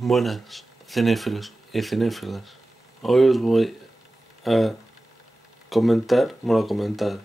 Buenas, cinéfilos y cinéfilas. Hoy os voy a comentar, comentar.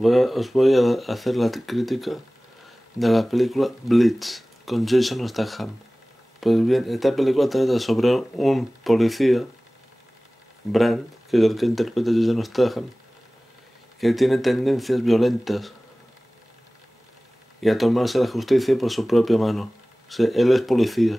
Os voy a hacer la crítica de la película Blitz con Jason Statham. Pues bien, esta película trata sobre un policía, Brand, que es el que interpreta Jason Statham, que tiene tendencias violentas y a tomarse la justicia por su propia mano. Él es policía.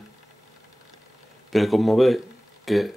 Pero como ve que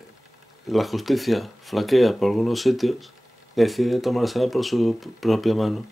la justicia flaquea por algunos sitios, decide tomársela por su propia mano.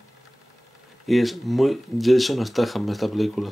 Y es muy Jason Statham esta película.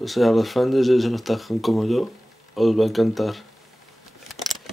O sea, los fans de Jason Statham como yo, os va a encantar.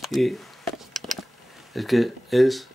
Y es que es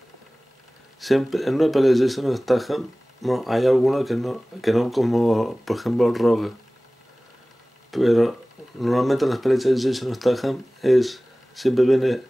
siempre en una pelea de Jason Statham no, hay algunos que no, que no como por ejemplo Rogue. Pero normalmente en las peleas de Jason Statham es siempre viene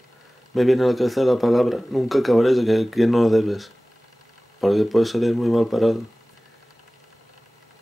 me viene a la cabeza la palabra nunca acabaré de que, que no debes. Porque puede salir muy mal parado.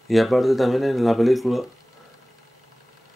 Y aparte también en la película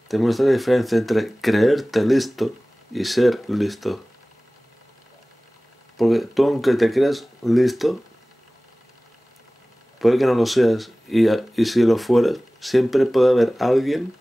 te muestra la diferencia entre creerte listo y ser listo. Porque tú aunque te creas listo, puede que no lo seas. Y, y si lo fueras, siempre puede haber alguien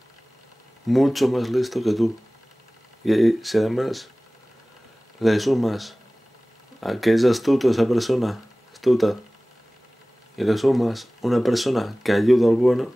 mucho más listo que tú. Y, si además le sumas a que es astuto esa persona, astuta, y le sumas una persona que ayuda al bueno,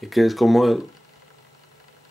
y que es como él,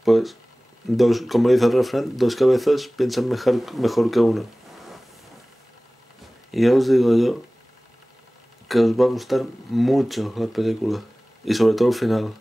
pues, dos, como dice el refrán, dos cabezas piensan mejor, mejor que uno. Y ya os digo yo que os va a gustar mucho la película, y sobre todo el final.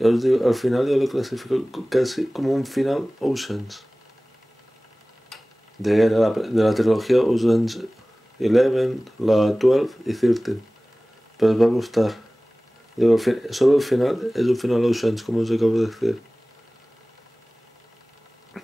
Ya os digo, al final yo lo clasifico casi como un final Oceans. De la, de la trilogía Oceans 11, la 12 y 13. Pero os va a gustar. Digo, solo el final es un final Oceans, como os acabo de decir.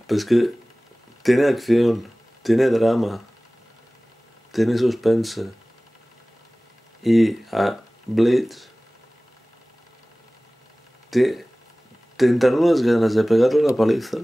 Pues que tiene acción, tiene drama, tiene suspense. Y a Blitz te, te entran unas ganas de pegarle la paliza.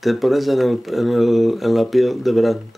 Te pones en, el, en, el- en la piel de Brand.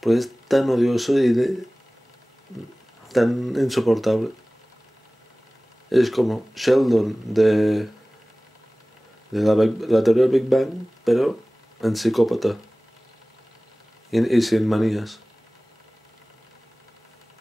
Pues es tan odioso y tan insoportable. Es como Sheldon de, de la, la teoría Big Bang, pero en psicópata. Y sin manías.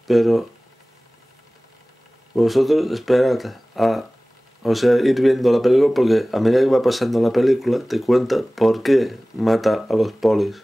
Pero vosotros esperad a, o sea, ir viendo la película porque a medida que va pasando la película te cuenta por qué mata a los polis.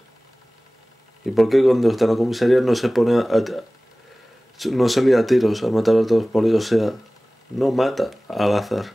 Y por qué cuando está en la comisaría no se pone a, no se lía a tiros a matar a todos los polis, o sea, no mata al azar.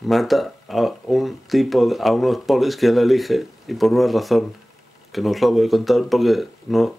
Mata a un tipo, a unos polis que él elige y por una razón, que no os lo voy a contar porque no,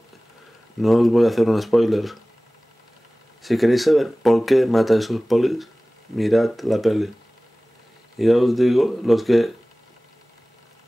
no os voy a hacer un spoiler. Si queréis saber por qué mata a esos polis, mirad la peli. Y ya os digo, los que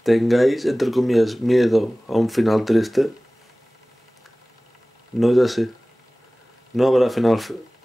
tengáis, entre comillas, miedo a un final triste, no es así. No habrá final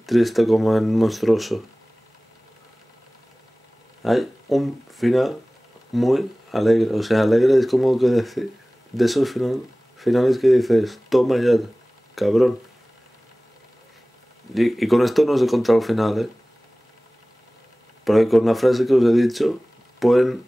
triste como en Monstruoso. Hay un final muy alegre. O sea, alegre es como que decir, de esos final, finales que dices, toma ya, cabrón. Y, con esto no os he contado el final, ¿eh? Porque con la frase que os he dicho pueden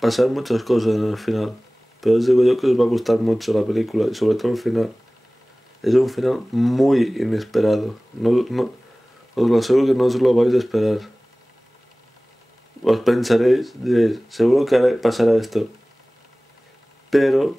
pasar muchas cosas en el final. Pero os digo yo que os va a gustar mucho la película y sobre todo el final. Es un final muy inesperado. No, no, os lo aseguro que no os lo vais a esperar. Os pensaréis, diréis, seguro que pasará esto. Pero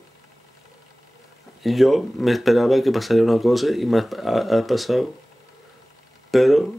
yo me esperaba que pasaría una cosa y me ha pasado, pero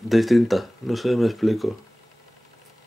distinta. No sé si me explico.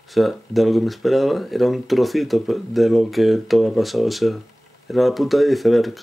O sea, de lo que me esperaba era un trocito de lo que todo ha pasado. O sea, era la punta de iceberg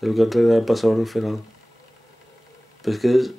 de lo que en ha pasado en el final. Pero es que es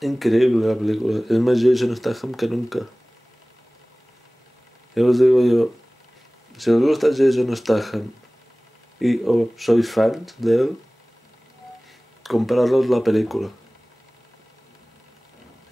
increíble la película. Es más Jason Statham que nunca. Ya os digo yo, si os gusta Jason Statham y o sois fans de él, compraros la película.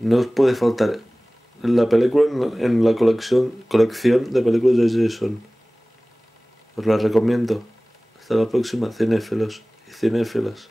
No os puede faltar la película en la colección, colección de películas de Jason. Os la recomiendo. Hasta la próxima, cinéfilos y cinéfilas.